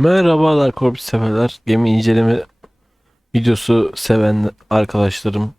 Merhabalar korpus severler. Gemi inceleme videosu seven arkadaşlarım.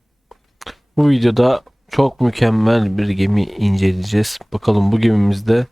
Bu videoda çok mükemmel bir gemi inceleyeceğiz. Bakalım bu gemimizde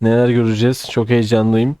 neler göreceğiz. Çok heyecanlıyım.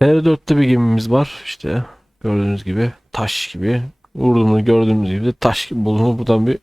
TR4'te bir gemimiz var. İşte gördüğünüz gibi taş gibi. Vurduğunu gördüğünüz gibi de taş gibi bulunur. Buradan bir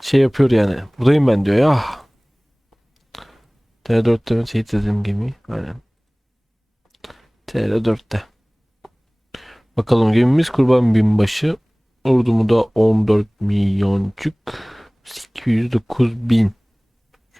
şey yapıyor yani. Buradayım ben diyor ya. TR4'te mi teyit edelim gemiyi? Aynen. TR4'te. Bakalım gemimiz Kurban Binbaşı. Ordumu da 14 milyoncuk. 809 bin.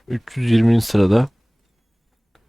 320. sırada.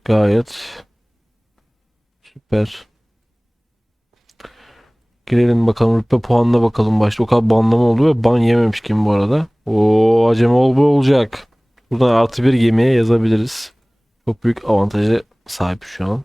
Gayet süper. Girelim bakalım rütbe puanına bakalım başta. O kadar banlama oldu ve ban yememiş kim bu arada. O acemi ol bu olacak. Buradan artı bir gemiye yazabiliriz. Çok büyük avantaja sahip şu an.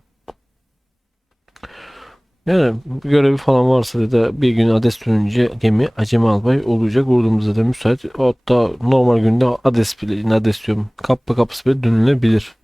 Yani bir görevi falan varsa ya da bir gün Ades dönünce gemi Acemi Albay olacak. Ordumuzda da müsait. Hatta normal günde Ades bile, Ades diyorum. Kappa kapısı bile dönülebilir.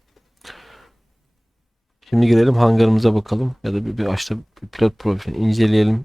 Şimdi girelim hangarımıza bakalım. Ya da bir, bir açta bir pilot profilini inceleyelim.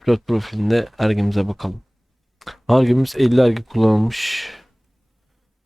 Pilot profilinde ergimize bakalım. Ergimiz 50 ergi kullanılmış.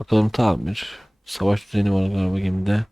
Bakalım tamir. Savaş düzeni var galiba gemide.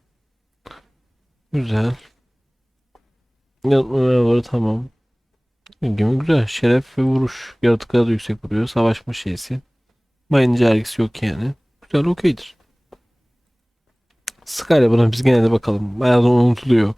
Güzel. Yanılmaları tamam. Gemi güzel. Şeref ve vuruş. Yaratıklara da yüksek vuruyor. Savaşma şeysi. Mayıncı ergisi yok yani. Güzel okeydir. Skyler buna biz gene de bakalım. Bayağı da unutuluyor.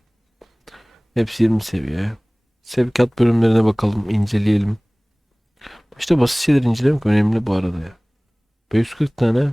Hepsi 20 seviye. Sevkiyat bölümlerine bakalım. inceleyelim. İşte basit şeyler incelemek önemli bu arada ya. 540 tane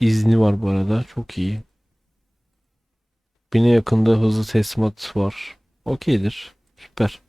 izni var bu arada. Çok iyi. Bine yakında hızlı teslimat var. Okeydir. Süper.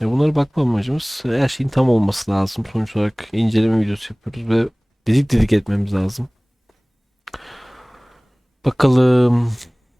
E bunlara bakma amacımız her şeyin tam olması lazım. Sonuç olarak inceleme videosu yapıyoruz ve didik didik etmemiz lazım. Bakalım.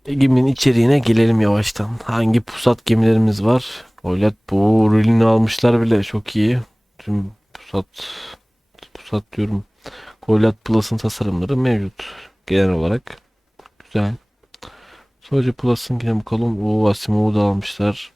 Geminin içeriğine gelelim yavaştan. Hangi pusat gemilerimiz var? Oylat bu ürünü almışlar bile. Çok iyi. Tüm pusat pusat diyorum. Goylat Plus'ın tasarımları mevcut. Genel olarak. Güzel. Soldier Plus'ın yine bakalım. O Asimov'u da almışlar.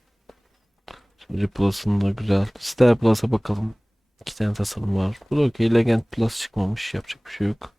Soldier Plus'ın da güzel. Star Plus'a bakalım. İki tane tasarım var. Bu da okey. Legend Plus çıkmamış. Yapacak bir şey yok.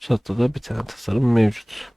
Chatta da bir tane tasarım mevcut.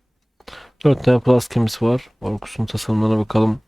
Dört tane Plus gemisi var. Orkus'un tasarımlarına bakalım.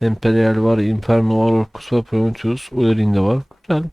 Imperial var, Inferno var, Orkus var, Prometheus, Ullerin de var. Güzel.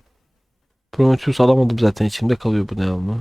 Prometheus alamadım zaten içimde kalıyor bu alma.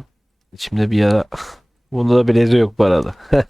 İçimde bir ara Bunda da bilezi yok bu arada.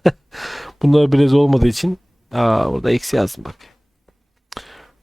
Bunda da bilezi olmadığı için aa orada eksi yazdım bak.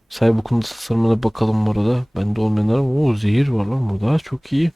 Cyberpunk tasarımına bakalım orada. Bende olmayanlar o zehir var lan burada. Çok iyi.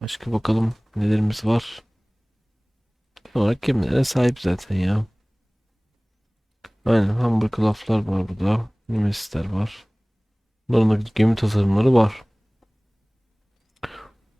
Başka bakalım nelerimiz var. Genel olarak gemilere sahip zaten ya. Aynen Hamburg laflar var burada. Nemesisler var. Bunların da gemi tasarımları var.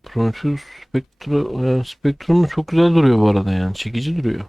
Spectre, yani Spectrum çok güzel duruyor bu arada yani. Çekici duruyor.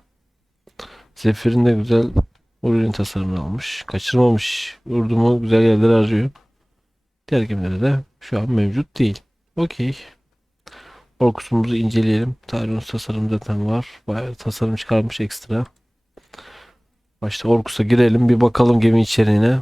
Zephyr'in de güzel Orion tasarımını almış. Kaçırmamış. Urdumu güzel yerlere harcıyor. Diğer gemilerde de şu an mevcut değil. Okey. Orkus'umuzu inceleyelim. Tyrion's tasarım zaten var. Bayağı tasarım çıkarmış ekstra. Başta Orkus'a girelim. Bir bakalım gemi içeriğine.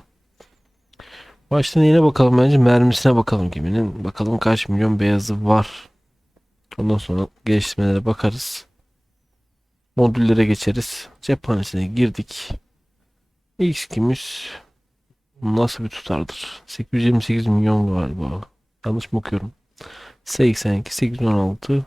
Baştan yine bakalım bence mermisine bakalım geminin. Bakalım kaç milyon beyazı var. Ondan sonra geliştirmelere bakarız. Modüllere geçeriz. Cephanesine girdik. X2'miz nasıl bir tutardır? 828 milyon galiba. Yanlış mı okuyorum? 82, 816,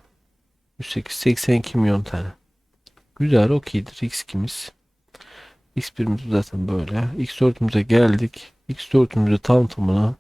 108, 82 milyon tane. Güzel, okeydir X2'miz. X1'imiz zaten böyle. X4'ümüze geldik. X4'ümüzde tam tamına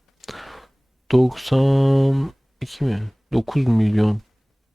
92 mi? 9 milyon.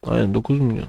Aynen 9 milyon.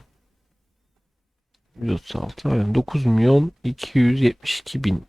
136 aynen 9 milyon 272 bin.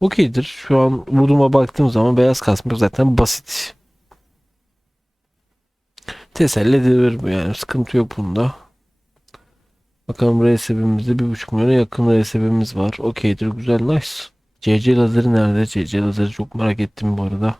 Okeydir. Şu an vurduğuma baktığım zaman beyaz kasmak zaten basit. Teselli edilir bu yani. Sıkıntı yok bunda. Bakalım RSB'mizde 1.5 milyona yakın RSB'miz var. Okeydir. Güzel. Nice. CC lazeri nerede? CC lazeri çok merak ettim bu arada.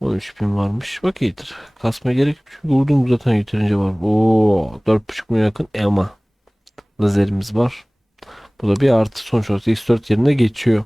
13 bin varmış. Okeydir. Kasmaya gerek yok. Çünkü zaten yeterince var. Oo, 4.5 milyon yakın EMA lazerimiz var. Bu da bir artı sonuç olarak X4 yerine geçiyor.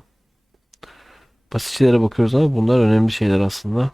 Basit bakıyoruz ama bunlar önemli şeyler aslında.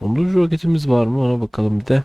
Dondurucu roketimiz var mı? Ona bakalım bir de.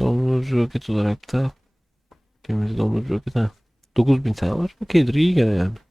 Dondurucu roket olarak da gemimizde dondurucu roket ha. 9000 tane var. Okeydir iyi gene yani.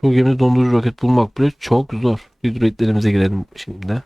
Çoğu gemide dondurucu roket bulmak bile çok zor. Hidroidlerimize girelim şimdi.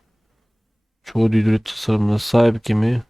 Çoğu hidroid tasarımına sahip gemi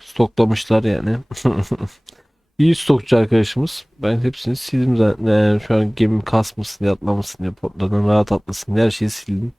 stoklamışlar yani. İyi stokçu arkadaşımız. Ben hepsini sildim zaten. Yani şu an gemim kasmasın, diye portlardan rahat atlasın her şeyi sildim.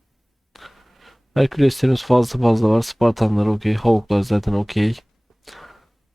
Herküleslerimiz fazla fazla var. Spartanlar okey. Havuklar zaten okey.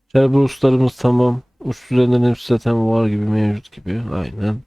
Cerberuslarımız tamam. Uçsuzlarından hepsi zaten var gibi mevcut gibi. Aynen.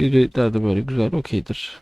Hidroidler de böyle güzel okeydir.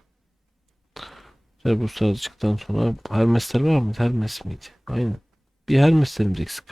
Cerberuslar çıktıktan sonra Hermesler var mı? Hermes miydi? Aynen. Bir Hermeslerimiz eksik.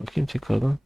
Bakayım tekrardan.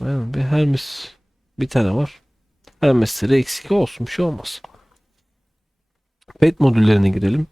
Aynen bir Hermes bir tane var. Hermesleri eksik olsun bir şey olmaz. Pet modüllerine girelim.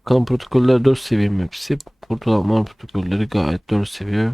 Bakalım protokoller 4 seviye mi hepsi? Ortalama protokolleri gayet 4 seviye.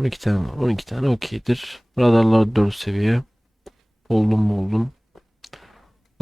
12 tane var. 12 tane okeydir. Radarlar 4 seviye. Oldum mu oldum.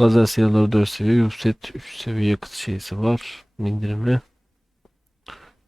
Lazer silahları 4 seviye. Yükset 3 seviye yakıt şeysi var. İndirimli.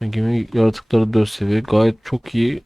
Gemi yaratıkları 4 seviye. Gayet çok iyi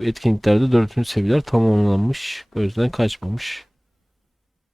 etkinliklerde 4. seviyeler tamamlanmış. Gözden kaçmamış.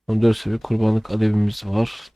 14 seviye kurbanlık alevimiz var.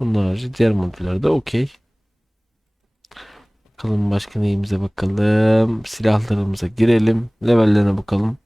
Bunun harici diğer modüllerde okey. Bakalım başka neyimize bakalım. Silahlarımıza girelim. Levellerine bakalım.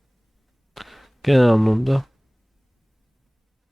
Genel anlamda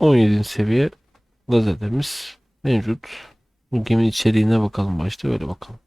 17. seviye lazerlerimiz mevcut. Bu geminin içeriğine bakalım başta öyle bakalım.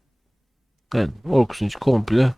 Yani Orkus'un içi komple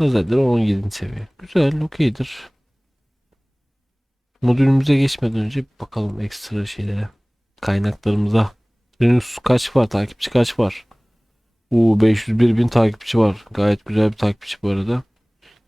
lazerler 17. seviye. Güzel, okeydir. Modülümüze geçmeden önce bakalım ekstra şeylere. Kaynaklarımıza. Linux kaç var? Takipçi kaç var? Uuu 501 bin takipçi var. Gayet güzel bir takipçi bu arada.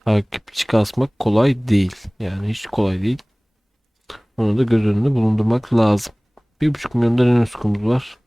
Takipçi kasmak kolay değil. Yani hiç kolay değil. Onu da göz önünde bulundurmak lazım. 1.5 milyon da Linux'umuz var.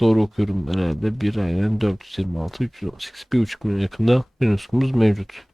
Doğru okuyorum herhalde. 1 aynen 426 318 1.5 milyon yakında Linux'umuz mevcut.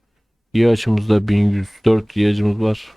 İyi açımızda 1104 yağcımız var.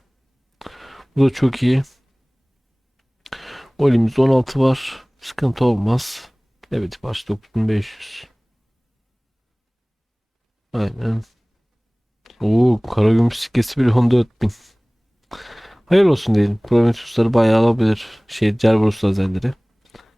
Bu da çok iyi. Olimizde 16 var. Sıkıntı olmaz. Evet baş 9500. Aynen. Oo Karagümrük sikkesi bile 14000. Hayırlı olsun diyelim. Prometheus'ları bayağı alabilir. Şey Cerberus lazerleri.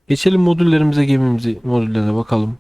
Geçelim modüllerimize gemimizi modüllerine bakalım.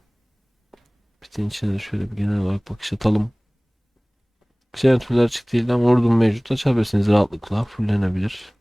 Bitin içine de şöyle bir genel olarak bakış atalım. Jeneratörler çıktı değil ama ordum mevcut. Açabilirsiniz rahatlıkla. Fullenebilir.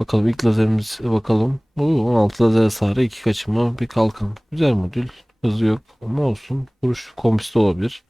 Bakalım ilk lazerimize bakalım. Oo, 16 lazer hasarı, 2 kaçırma, bir kalkan. Güzel modül. Hızı yok ama olsun. Vuruş kombisi olabilir.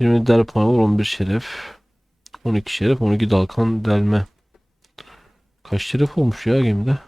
20 der puanı var, 11 şeref. 12 şeref, 12 dalkan delme. Kaç şeref olmuş ya gemide?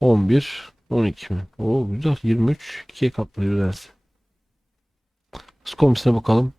11, 12 mi? Oo güzel. 23, 2'ye katlıyor dersi. Hız kombisine bakalım.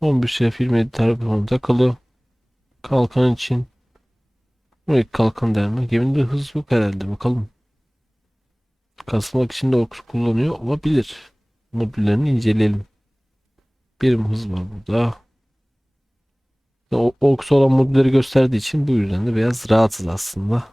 11 şeref, 27 der puanı takılı. Kalkan için Evet kalkan derme. Gemide hız yok herhalde. Bakalım. Kasmak için de oks kullanıyor olabilir. Modüllerini inceleyelim. Birim hız var burada. O olan modülleri gösterdiği için bu yüzden de biraz rahatsız aslında.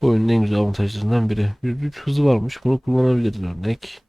Oyunun en güzel avantajlarından biri. 103 hızı varmış. Bunu kullanabiliriz örnek.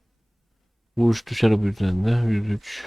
Vuruş düşer bu yüzden de. 103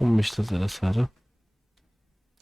15 lazer hasarı.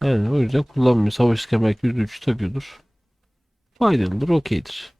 Yani o yüzden kullanmıyor. Savaşırken belki %3 takıyordur. Faydalıdır, okeydir.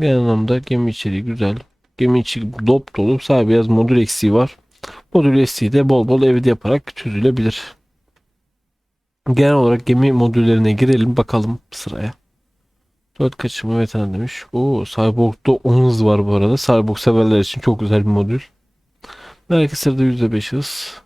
Bir anlamda gemi içeriği güzel. Gemi içi dop dolu. Sadece biraz modül eksiği var. Modül eksiği de bol bol evde yaparak çözülebilir. Genel olarak gemi modüllerine girelim bakalım sıraya. 4 kaçırma veteran demiş. Oo, Cyborg'da 10 hız var bu arada. Cyborg severler için çok güzel bir modül. Belki sırada %5 hız.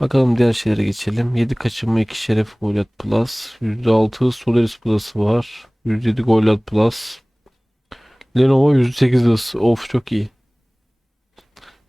Bakalım diğer şeylere geçelim. 7 kaçırma 2 şeref Goliath Plus. %6 Solaris Plus'ı var. 107 Goliath Plus. Lenovo 108 hız. Of çok iyi.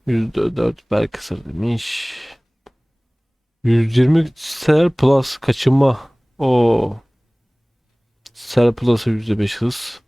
%4 Berkasır demiş. 120 Ser Plus kaçınma. O Ser Plus'a %5 hız.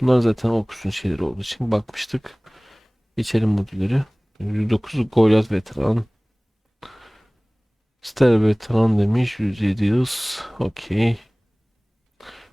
Bunlar zaten okusun şeyleri olduğu için bakmıştık. Geçelim modülleri. 109 Goliath Veteran. Star Veteran demiş. 107 hız. Okey.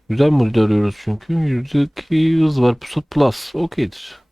Güzel modül arıyoruz çünkü. %2 hız var. Pusat Plus. Okeydir.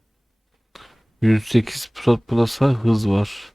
108 Pusat Plus'a hız var.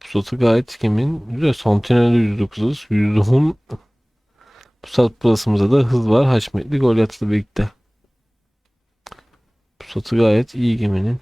Pusatı gayet kimin? Güzel. Sentinel'de 109 hız. %10 Pusat Plus'ımıza da hız var. Haşmetli Goliath'la birlikte. Pusatı gayet iyi geminin.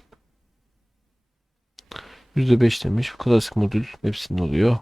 %5 demiş. Bu klasik modül hepsinde oluyor.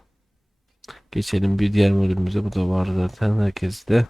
Geçelim bir diğer modülümüze. Bu da var zaten herkeste.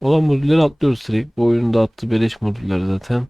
Olan modülleri atlıyoruz direkt. Bu oyunda attığı beleş modüller zaten.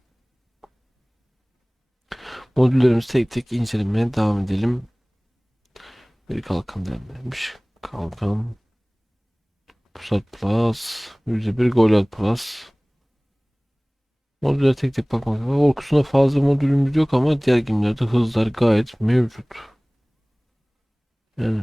Modüllerimizi tek tek incelemeye devam edelim. Bir kalkan denilmiş. Kalkan. Pusat Plus. %1 Goliath Plus. Modüllere tek tek bakmak lazım. Orkusunda fazla modülümüz yok ama diğer gemilerde hızlar gayet mevcut. Yani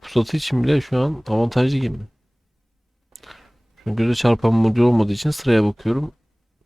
pusatı için bile şu an avantajlı gemi. Şu göze çarpan modül olmadığı için sıraya bakıyorum.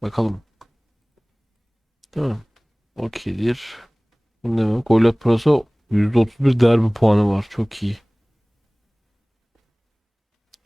Bakalım. Değil mi? Okeydir. Bu ne demek? Goliath Plus'a %31 derbi puanı var. Çok iyi.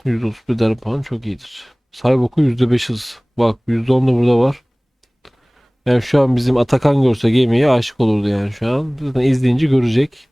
%31 derbi puanı çok iyidir. Cyborg'u %5 hız. Bak %10 da burada var. Yani şu an bizim Atakan görse gemiye aşık olurdu yani şu an. Zaten izleyince görecek.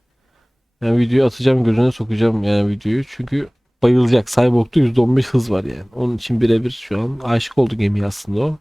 Yani videoyu atacağım gözüne sokacağım yani videoyu. Çünkü bayılacak. Cyborg'da %15 hız var yani. Onun için birebir şu an aşık oldu gemiye aslında o.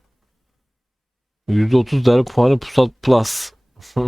%30 değerli puanı Pusat Plus.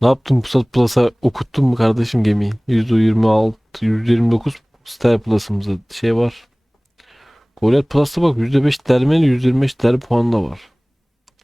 Ne yaptın Pusat Plus'a okuttun mu kardeşim gemiyi? %26, %29 Star Plus'ımızda şey var. Goliath Plus'ta bak %5 dermeli %25 der puanı da var.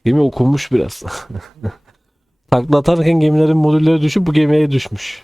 Gemi okunmuş biraz. Takla atarken gemilerin modülleri düşüp bu gemiye düşmüş.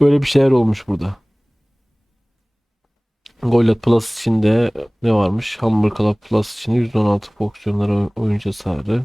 Böyle bir şeyler olmuş burada. Goliath Plus içinde ne varmış? Hammer Club Plus içinde 116 fonksiyonları oyuncu hasarı.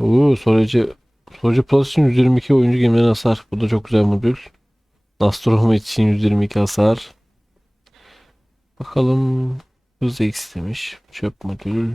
Oo, sonracı Sonracı Plus için 122 oyuncu gemilerine hasar. Bu da çok güzel modül. Nostromo için 122 hasar. Bakalım hız X demiş. Çöp modül.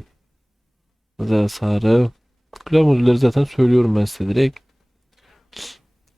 Hız hasarı. Güzel modülleri zaten söylüyorum ben size direkt.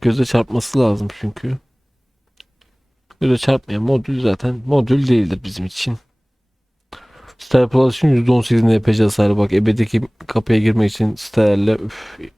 Göze çarpması lazım çünkü. Göze çarpmayan modül zaten modül değildir bizim için. Star Plus için %18 NPC hasarı bak ebedeki kapıya girmek için Star'le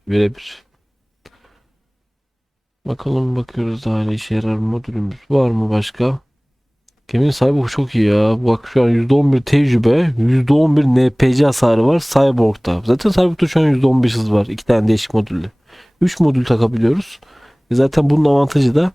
birebir. Bakalım bakıyoruz daha ne işe yarar modülümüz var mı başka? Geminin Cyborg çok iyi ya. Bak şu an %11 tecrübe, %11 NPC hasarı var Cyborg'da. Zaten Cyborg'da şu an %15 hız var. iki tane değişik modülle. 3 modül takabiliyoruz. E zaten bunun avantajı da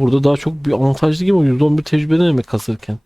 burada daha çok bir avantajlı gibi o %11 tecrübe ne demek kasırken.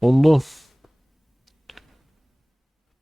Ondan.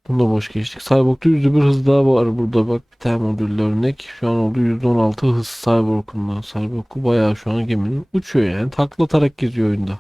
Bunu da boş geçtik. Cyborg'da %1 hız daha var burada bak bir tane modülle örnek. Şu an oldu %16 hız Cyborg'unda. Cyborg'u bayağı şu an geminin uçuyor yani. Takla atarak geziyor oyunda.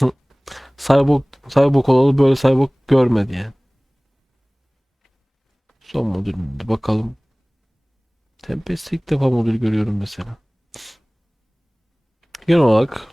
Cyborg, Cyborg olalı böyle Cyborg görmedi yani. Son modülünde bakalım. Tempest'te ilk defa modül görüyorum mesela. Genel olarak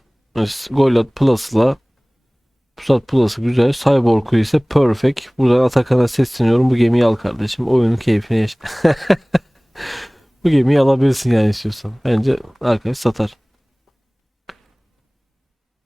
Goliath Plus'la Pusat Plus'ı güzel. Cyborg'u ise perfect. Buradan Atakan'a sesleniyorum. Bu gemiyi al kardeşim. Oyunun keyfini yaşa. Bu gemiyi alabilirsin yani istiyorsan. Bence arkadaş satar.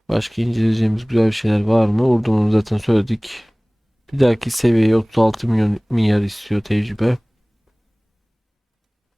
Başka inceleyeceğimiz güzel bir şeyler var mı? Ordumuzu zaten söyledik. Bir dahaki seviyeye 36 milyon milyar istiyor tecrübe.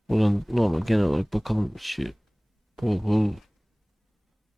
Buradan normal genel olarak bakalım işi bol bol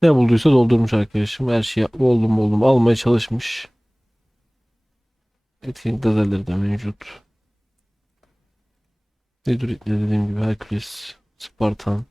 ne bulduysa doldurmuş arkadaşım. Her şeyi oldum oldum almaya çalışmış. Etkinlik lazerleri de mevcut. Nedurit'le dediğim gibi Hercules, Spartan.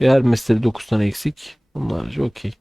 Ve Hermes'leri 9 tane eksik. Bunlar okey.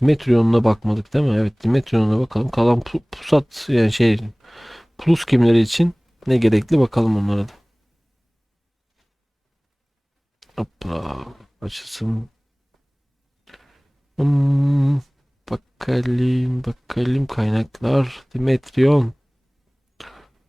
Dimetrion'una bakmadık değil mi? Evet Dimetrion'una bakalım. Kalan pu- pusat yani şey plus gemileri için ne gerekli bakalım onlara da. Hoppa açılsın. Hmm, bakalım bakalım kaynaklar. Dimetrion.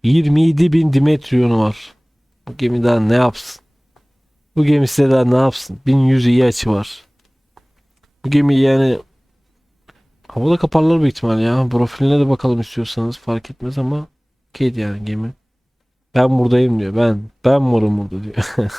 27 bin Dimetrion'u var. Bu gemi daha ne yapsın? Bu gemi size daha ne yapsın? 1100 iyi açı var. Bu gemi yani Havada kaparlar büyük ihtimal ya. Profiline de bakalım istiyorsanız fark etmez ama okeydi yani gemi. Ben buradayım diyor. Ben ben varım burada diyor.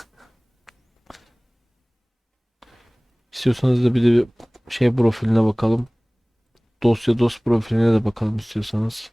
İstiyorsanız da bir de bir şey profiline bakalım. Dosya dost profiline de bakalım istiyorsanız.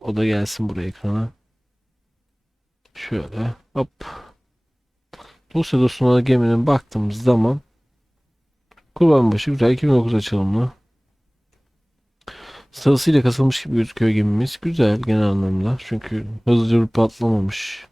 O da gelsin buraya ekrana. Şöyle hop. Dosya dostuna geminin baktığımız zaman Kurbanbaşı güzel 2009 açılımlı. Sırasıyla kasılmış gibi gözüküyor gemimiz. Güzel genel anlamda. Çünkü hızlıca bir patlamamış.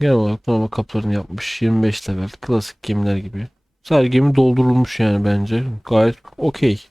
Genel olarak normal kaplarını yapmış. 25 level. Klasik gemiler gibi. Sadece gemi doldurulmuş yani bence. Gayet okey.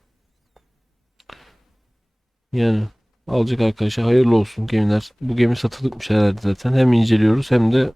Yani alacak arkadaşa hayırlı olsun gemiler. Bu gemi satılıkmış herhalde zaten. Hem inceliyoruz hem de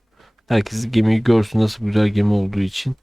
herkes gemiyi görsün nasıl güzel gemi olduğu için.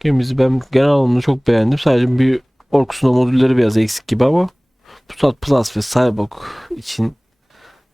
Gemimizi ben genel anlamda çok beğendim. Sadece bir Orkus'un modülleri biraz eksik gibi ama Pusat Plus ve Cyborg için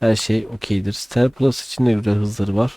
her şey okeydir. Star Plus için de güzel hızları var.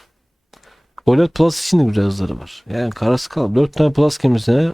OLED Plus için de güzel hızları var. Yani karası kal. 4 tane Plus gemisine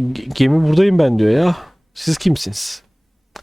"Ge- gemi buradayım ben diyor ya. Siz kimsiniz?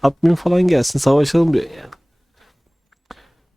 Admin falan gelsin savaşalım diyor yani.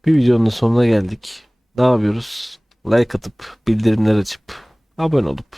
Bir videonun sonuna geldik. Ne yapıyoruz? Like atıp, bildirimler açıp, abone olup,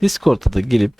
Discord'a da gelip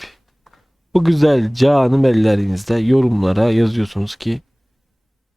bu güzel canım ellerinizde yorumlara yazıyorsunuz ki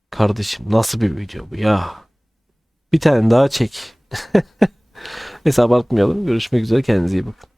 kardeşim nasıl bir video bu ya? Bir tane daha çek. Neyse abartmayalım. Görüşmek üzere. Kendinize iyi bakın.